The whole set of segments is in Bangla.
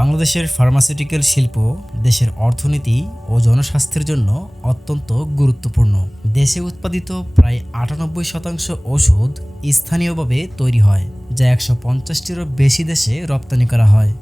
বাংলাদেশের ফার্মাসিউটিক্যাল শিল্প দেশের অর্থনীতি ও জনস্বাস্থ্যের জন্য অত্যন্ত গুরুত্বপূর্ণ। দেশে উৎপাদিত প্রায় আটানব্বই শতাংশ ওষুধ স্থানীয়ভাবে তৈরি হয়, যা একশো পঞ্চাশটিরও বেশি দেশে রপ্তানি করা হয়।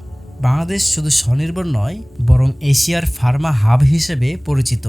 বাংলাদেশ শুধু স্বনির্ভর নয়, বরং এশিয়ার ফার্মা হাব হিসেবে পরিচিত।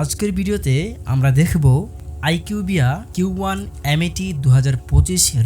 আজকের ভিডিওতে আমরা দেখব আইকিউবিয়া কিউ ওয়ান এমএটি দু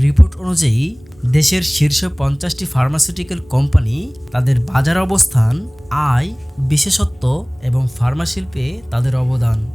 রিপোর্ট অনুযায়ী দেশের শীর্ষ পঞ্চাশটি ফার্মাসিউটিক্যাল কোম্পানি তাদের বাজার অবস্থান, আয়, বিশেষত্ব এবং ফার্মা শিল্পে তাদের অবদান।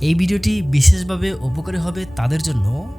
এই ভিডিওটি বিশেষভাবে উপকারী হবে তাদের জন্য।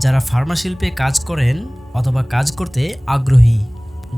যারা ফার্মা শিল্পে কাজ করেন অথবা কাজ করতে আগ্রহী,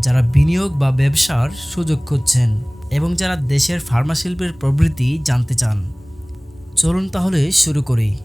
যারা বিনিয়োগ বা ব্যবসার সুযোগ খুঁজছেন এবং যারা দেশের ফার্মা শিল্পের প্রবৃত্তি জানতে চান। চলুন তাহলে শুরু করি।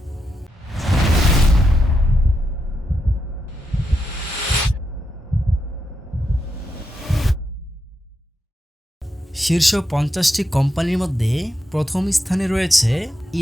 শীর্ষ পঞ্চাশটি কোম্পানির মধ্যে প্রথম স্থানে রয়েছে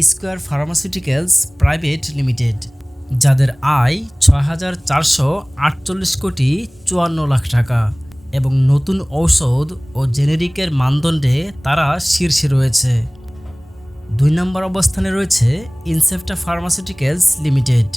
স্কোয়ার ফার্মাসিউটিক্যালস প্রাইভেট লিমিটেড যাদের আয় ছয় হাজার চারশো আটচল্লিশ কোটি চুয়ান্ন লাখ টাকা, এবং নতুন ঔষধ ও জেনেরিকের মানদণ্ডে তারা শীর্ষে রয়েছে। দুই নম্বর অবস্থানে রয়েছে ইনসেপ্টা ফার্মাসিউটিক্যালস লিমিটেড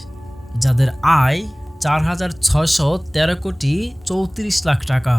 যাদের আয় চার হাজার ছয়শো তেরো কোটি চৌত্রিশ লাখ টাকা।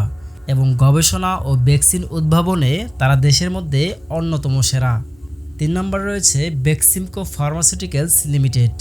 এবং গবেষণা ও ভ্যাকসিন উদ্ভাবনে তারা দেশের মধ্যে অন্যতম সেরা। তিন নম্বর রয়েছে বেক্সিমকো ফার্মাসিউটিক্যালস লিমিটেড,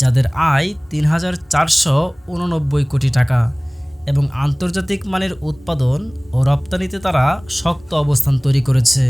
যাদের আয় তিন হাজার চারশো উননব্বই কোটি টাকা এবং আন্তর্জাতিক মানের উৎপাদন ও রপ্তানিতে তারা শক্ত অবস্থান তৈরি করেছে।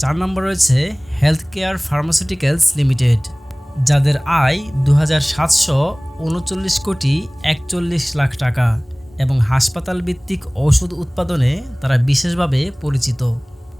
চার নম্বর রয়েছে হেলথ কেয়ার ফার্মাসিউটিক্যালস লিমিটেড, যাদের আয় দু হাজার সাতশো উনচল্লিশ কোটি একচল্লিশ লাখ টাকা এবং হাসপাতাল ভিত্তিক ঔষধ উৎপাদনে তারা বিশেষভাবে পরিচিত।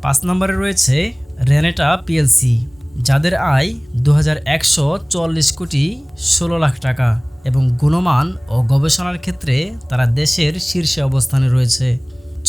পাঁচ নম্বরে রয়েছে রেনেটা পিএলসি, যাদের আয় দু হাজার একশো চুয়াল্লিশ কোটি ষোলো লাখ টাকা এবং গুণমান ও গবেষণার ক্ষেত্রে তারা দেশের শীর্ষে অবস্থানে রয়েছে।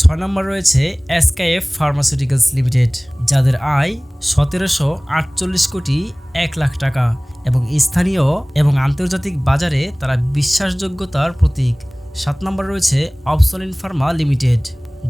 ছয় নম্বর রয়েছে এসকেএফ ফার্মাসিউটিক্যালস লিমিটেড, যাদের আয় সতেরোশো আটচল্লিশ কোটি এক লাখ টাকা এবং স্থানীয় এবং আন্তর্জাতিক বাজারে তারা বিশ্বাসযোগ্যতার প্রতীক। সাত নম্বর রয়েছে অপসলিন ফার্মা লিমিটেড,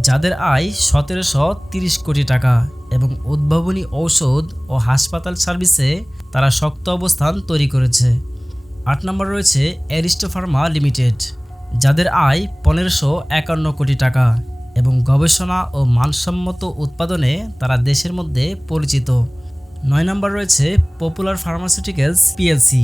যাদের আয় সতেরোশো তিরিশ কোটি টাকা এবং উদ্ভাবনী ঔষধ ও হাসপাতাল সার্ভিসে তারা শক্ত অবস্থান তৈরি করেছে। আট নম্বর রয়েছে অ্যারিস্টো ফার্মা লিমিটেড, যাদের আয় পনেরোশো একান্ন কোটি টাকা এবং গবেষণা ও মানসম্মত উৎপাদনে তারা দেশের মধ্যে পরিচিত। নয় নম্বর রয়েছে পপুলার ফার্মাসিউটিক্যালস পিএলসি,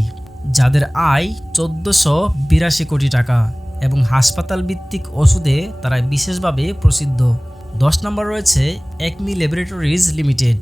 যাদের আয় চোদ্দোশো বিরাশি কোটি টাকা এবং হাসপাতাল ভিত্তিক ওষুধে তারা বিশেষভাবে প্রসিদ্ধ। দশ নম্বর রয়েছে একমি ল্যাবরেটরিজ লিমিটেড,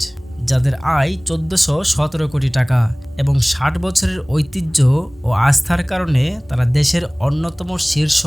যাদের আয় চোদ্দোশো সতেরো কোটি টাকা এবং ষাট বছরের ঐতিহ্য ও আস্থার কারণে তারা দেশের অন্যতম শীর্ষ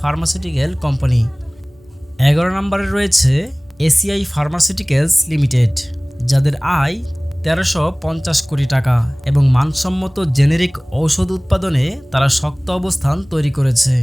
ফার্মাসিউটিক্যাল কোম্পানি। এগারো নম্বরে রয়েছে এসিআই ফার্মাসিউটিক্যালস লিমিটেড, যাদের আয় তেরোশো পঞ্চাশ কোটি টাকা এবং মানসম্মত জেনেরিক ঔষধ উৎপাদনে তারা শক্ত অবস্থান তৈরি করেছে।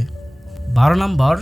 বারো নম্বর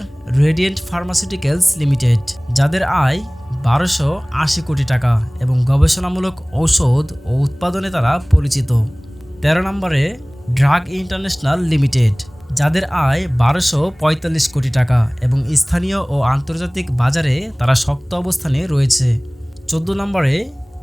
রেডিয়েন্ট ফার্মাসিউটিক্যালস লিমিটেড যাদের আয় বারোশো আশি কোটি টাকা এবং গবেষণামূলক ঔষধ ও উৎপাদনে তারা পরিচিত। তেরো নম্বরে ড্রাগ ইন্টারন্যাশনাল লিমিটেড যাদের আয় বারোশো পঁয়তাল্লিশ কোটি টাকা এবং স্থানীয় ও আন্তর্জাতিক বাজারে তারা শক্ত অবস্থানে রয়েছে। চোদ্দ নম্বরে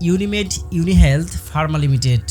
ইউনিমেড ইউনিহেলথ ফার্মা লিমিটেড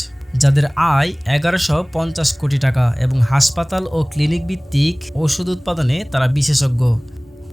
যাদের আয় এগারোশো পঞ্চাশ কোটি টাকা এবং হাসপাতাল ও ক্লিনিক ভিত্তিক ওষুধ উৎপাদনে তারা বিশেষজ্ঞ।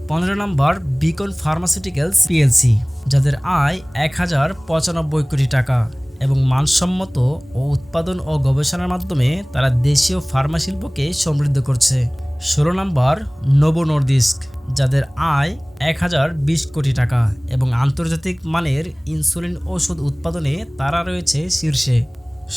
পনেরো নম্বর, বিকন ফার্মাসিউটিক্যালস পিএলসি। যাদের আয় এক হাজার পঁচানব্বই কোটি টাকা এবং মানসম্মত ও উৎপাদন ও গবেষণার মাধ্যমে তারা দেশীয় ফার্মা শিল্পকে সমৃদ্ধ করছে। ষোলো নম্বর নোভো নর্দিস্ক যাদের আয় এক হাজার বিশ কোটি টাকা এবং আন্তর্জাতিক মানের ইনসুলিন ওষুধ উৎপাদনে তারা রয়েছে শীর্ষে।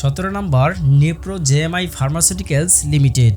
সতেরো নম্বর, নেপ্রো জেএমআই ফার্মাসিউটিক্যালস লিমিটেড,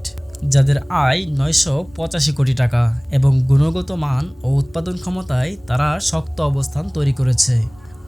যাদের আয় নয়শো পঁচাশি কোটি টাকা এবং গুণগত মান ও উৎপাদন ক্ষমতায় তারা শক্ত অবস্থান তৈরি করেছে।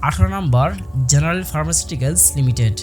আঠারো নম্বর, জেনারেল ফার্মাসিউটিক্যালস লিমিটেড,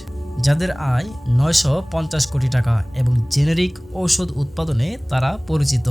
যাদের আয় নয়শো পঞ্চাশ কোটি টাকা এবং জেনেরিক ঔষধ উৎপাদনে তারা পরিচিত।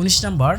উনিশ নম্বর,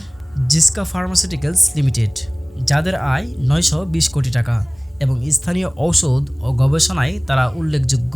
জিসকা ফার্মাসিউটিক্যালস লিমিটেড, যাদের আয় নয়শো বিশ কোটি টাকা এবং স্থানীয় ঔষধ ও গবেষণায় তারা উল্লেখযোগ্য।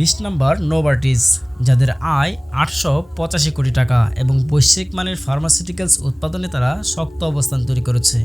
বিশ নম্বর নোভার্টিস যাদের আয় আটশো পঁচাশি কোটি টাকা এবং বৈশ্বিক মানের ফার্মাসিউটিক্যালস উৎপাদনে তারা শক্ত অবস্থান তৈরি করেছে।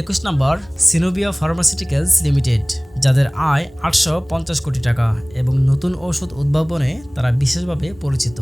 একুশ নম্বর সিনোভিয়া ফার্মাসিউটিক্যালস লিমিটেড যাদের আয় আটশো পঞ্চাশ কোটি টাকা এবং নতুন ঔষধ উদ্ভাবনে তারা বিশেষভাবে পরিচিত।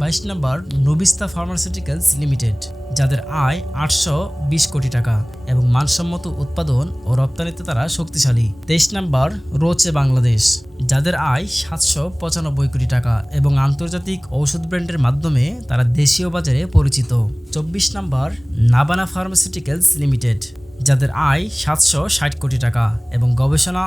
বাইশ নম্বর নবিস্তা ফার্মাসিউটিক্যালস লিমিটেড যাদের আয় আটশো বিশ কোটি টাকা এবং মানসম্মত উৎপাদন ও রপ্তানিতে তারা শক্তিশালী। তেইশ নাম্বার, রোচে বাংলাদেশ। যাদের আয় সাতশো পঁচানব্বই কোটি টাকা এবং আন্তর্জাতিক ঔষধ ব্র্যান্ডের মাধ্যমে তারা দেশীয় বাজারে পরিচিত। চব্বিশ নাম্বার, নাবানা ফার্মাসিউটিক্যালস লিমিটেড। যাদের আয় সাতশো ষাট কোটি টাকা এবং গবেষণা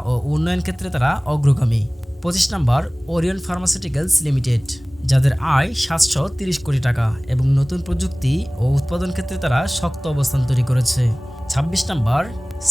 ও উন্নয়ন ক্ষেত্রে তারা অগ্রগামী। পঁচিশ নাম্বার, ওরিয়ন ফার্মাসিউটিক্যালস লিমিটেড। যাদের আয় সাতশো তিরিশ কোটি টাকা এবং নতুন প্রযুক্তি ও উৎপাদন ক্ষেত্রে তারা শক্ত অবস্থান তৈরি করেছে। ছাব্বিশ নম্বর,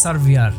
সার্ভিয়ার,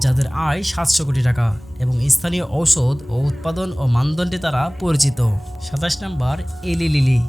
যাদের আয় সাতশো কোটি টাকা এবং স্থানীয় ঔষধ ও উৎপাদন ও মানদণ্ডে তারা পরিচিত। সাতাশ নম্বর, এলি লিলি,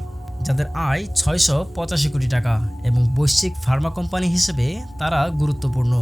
যাদের আয় ছয়শো পঁচাশি কোটি টাকা এবং বৈশ্বিক ফার্মা কোম্পানি হিসেবে তারা গুরুত্বপূর্ণ।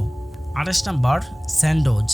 আঠাশ নম্বর, স্যান্ডোজ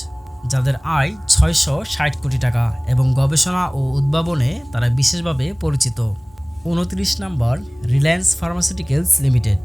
যাদের আয় ছয়শো ষাট কোটি টাকা এবং গবেষণা ও উদ্ভাবনে তারা বিশেষভাবে পরিচিত। উনত্রিশ নম্বর, রিলায়েন্স ফার্মাসিউটিক্যালস লিমিটেড।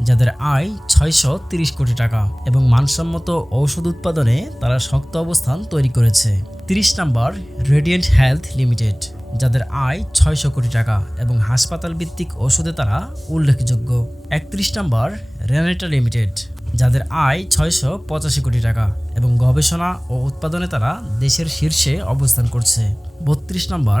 যাদের আয় ছয়শো তিরিশ কোটি টাকা এবং মানসম্মত ঔষধ উৎপাদনে তারা শক্ত অবস্থান তৈরি করেছে। তিরিশ নম্বর, রেডিয়েন্ট হেলথ লিমিটেড। যাদের আয় ছয়শো কোটি টাকা এবং হাসপাতাল ভিত্তিক ওষুধে তারা উল্লেখযোগ্য। একত্রিশ নম্বর, রেনেটা লিমিটেড। যাদের আয় ছয়শো পঁচাশি কোটি টাকা এবং গবেষণা ও উৎপাদনে তারা দেশের শীর্ষে অবস্থান করছে। বত্রিশ নম্বর,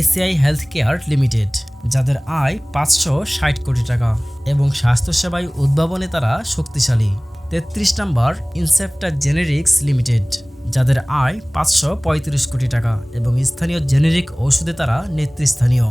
এসিআই হেলথ কেয়ার লিমিটেড, যাদের আয় পাঁচশো ষাট কোটি টাকা এবং স্বাস্থ্যসেবায় উদ্ভাবনে তারা শক্তিশালী। তেত্রিশ নম্বর, ইনসেপ্টা জেনেরিক্স লিমিটেড, যাদের আয় পাঁচশো পঁয়ত্রিশ কোটি টাকা এবং স্থানীয় জেনেরিক ওষুধে তারা নেতৃস্থানীয়।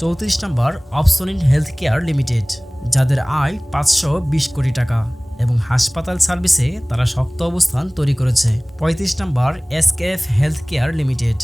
চৌত্রিশ নম্বর, অপসোনিন হেলথ কেয়ার লিমিটেড, যাদের আয় পাঁচশো বিশ কোটি টাকা এবং হাসপাতাল সার্ভিসে তারা শক্ত অবস্থান তৈরি করেছে। পঁয়ত্রিশ নম্বর এসকেএফ হেলথ কেয়ার লিমিটেড,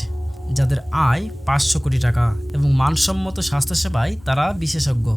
যাদের আয় পাঁচশো কোটি টাকা এবং মানসম্মত স্বাস্থ্যসেবায় তারা বিশেষজ্ঞ।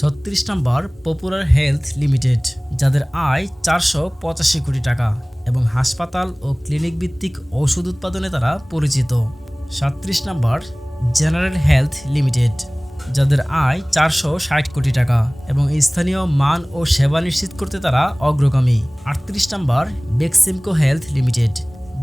ছত্রিশ নম্বর পপুলার হেলথ লিমিটেড, যাদের আয় চারশো পঁচাশি কোটি টাকা এবং হাসপাতাল ও ক্লিনিক ভিত্তিক ঔষধ উৎপাদনে তারা পরিচিত। সাতত্রিশ নম্বর জেনারেল হেলথ লিমিটেড যাদের আয় চারশো ষাট কোটি টাকা এবং স্থানীয় মান ও সেবা নিশ্চিত করতে তারা অগ্রগামী। আটত্রিশ নম্বর, বেক্সিমকো হেলথ লিমিটেড,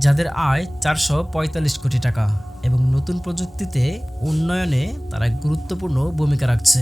যাদের আয় চারশো পঁয়তাল্লিশ কোটি টাকা এবং নতুন প্রযুক্তিতে উন্নয়নে তারা গুরুত্বপূর্ণ ভূমিকা রাখছে।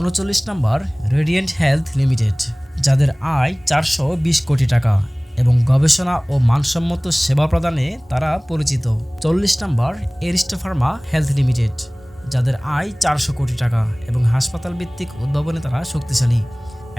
উনচল্লিশ নম্বর, রেডিয়েন্ট হেলথ লিমিটেড, যাদের আয় চারশো বিশ কোটি টাকা এবং গবেষণা ও মানসম্মত সেবা প্রদানে তারা পরিচিত। চল্লিশ নম্বর এরিস্টোফার্মা হেলথ লিমিটেড যাদের আয় চারশো কোটি টাকা এবং হাসপাতাল ভিত্তিক উদ্ভাবনে তারা শক্তিশালী।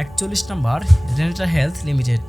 একচল্লিশ নম্বর রেনেটা হেলথ লিমিটেড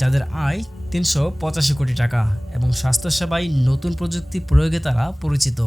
যাদের আয় তিনশো পঁচাশি কোটি টাকা এবং স্বাস্থ্যসেবায় নতুন প্রযুক্তি প্রয়োগে তারা পরিচিত।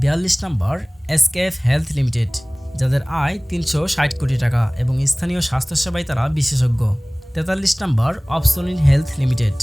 বিয়াল্লিশ নম্বর এসকেএফ হেলথ লিমিটেড যাদের আয় তিনশো ষাট কোটি টাকা এবং স্থানীয় স্বাস্থ্যসেবায় তারা বিশেষজ্ঞ। তেতাল্লিশ নম্বর অপসোনিন হেলথ লিমিটেড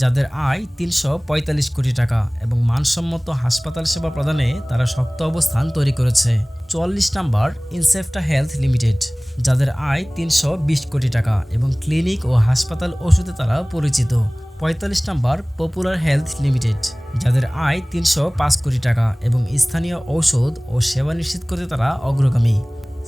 যাদের আয় তিনশো পঁয়তাল্লিশ কোটি টাকা এবং মানসম্মত হাসপাতাল সেবা প্রদানে তারা শক্ত অবস্থান তৈরি করেছে। চুয়াল্লিশ নাম্বার ইনসেফটা হেলথ লিমিটেড, যাদের আয় তিনশো বিশ কোটি টাকা এবং ক্লিনিক ও হাসপাতাল ওষুধে তারা পরিচিত। পঁয়তাল্লিশ নাম্বার পপুলার হেলথ লিমিটেড, যাদের আয় তিনশো পাঁচ কোটি টাকা এবং স্থানীয় ঔষধ ও সেবা নিশ্চিত করতে তারা অগ্রগামী।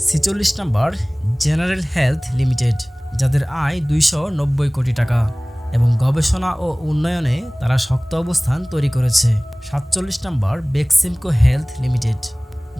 ছেচল্লিশ নাম্বার জেনারেল হেলথ লিমিটেড, যাদের আয় দুইশো নব্বই কোটি টাকা এবং গবেষণা ও উন্নয়নে তারা শক্ত অবস্থান তৈরি করেছে। সাতচল্লিশ নম্বর বেক্সিমকো হেলথ লিমিটেড,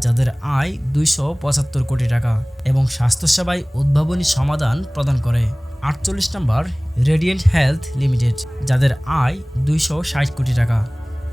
যাদের আয় দুইশো পঁচাত্তর কোটি টাকা এবং স্বাস্থ্যসেবায় উদ্ভাবনী সমাধান প্রদান করে। আটচল্লিশ নম্বর রেডিয়েন্ট হেলথ লিমিটেড, যাদের আয় দুইশো ষাট কোটি টাকা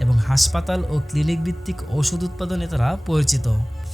এবং হাসপাতাল ও ক্লিনিক ভিত্তিক ওষুধ উৎপাদনে তারা পরিচিত।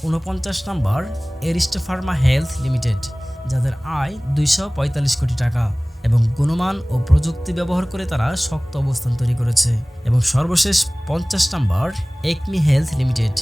উনপঞ্চাশ নম্বর এরিস্টোফার্মা হেলথ লিমিটেড, যাদের আয় দুইশো পঁয়তাল্লিশ কোটি টাকা এবং গুণমান ও প্রযুক্তি ব্যবহার করে তারা শক্ত অবস্থান তৈরি করেছে এবং সর্বশেষ পঞ্চাশ নাম্বার একমি হেলথ লিমিটেড,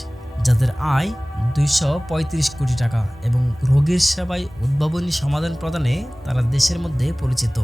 যাদের আয় দুইশো পঁয়ত্রিশ কোটি টাকা এবং রোগীর সেবায় উদ্ভাবনী সমাধান প্রদানে তারা দেশের মধ্যে পরিচিত।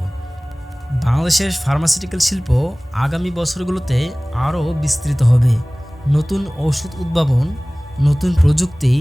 বাংলাদেশের ফার্মাসিউটিক্যাল শিল্প আগামী বছরগুলোতে আরও বিস্তৃত হবে। নতুন ঔষধ উদ্ভাবন, নতুন প্রযুক্তি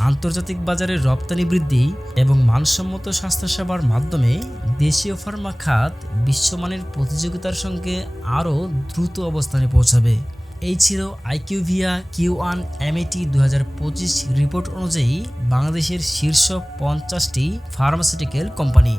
আন্তর্জাতিক বাজারে রপ্তানি বৃদ্ধি এবং মানসম্মত স্বাস্থ্যসেবার মাধ্যমে দেশীয় ফার্মা খাত বিশ্বমানের প্রতিযোগিতার সঙ্গে আরও দ্রুত অবস্থানে পৌঁছাবে। এই ছিল আইকিউভিয়া কিউ ওয়ান এমএটি দু হাজার পঁচিশ রিপোর্ট অনুযায়ী বাংলাদেশের শীর্ষ পঞ্চাশটি ফার্মাসিউটিক্যাল কোম্পানি।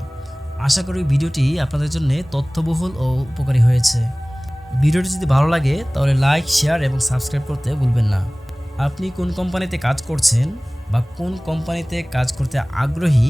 আশা করি ভিডিওটি আপনাদের জন্য তথ্যবহুল ও উপকারী হয়েছে। ভিডিওটি যদি ভালো লাগে তাহলে লাইক, শেয়ার এবং সাবস্ক্রাইব করতে ভুলবেন না। আপনি কোন কোম্পানিতে কাজ করছেন বা কোন কোম্পানিতে কাজ করতে আগ্রহী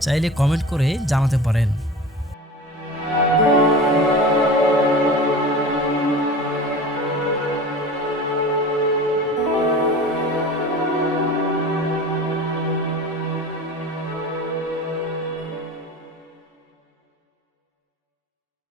চাইলে কমেন্ট করে জানাতে পারেন।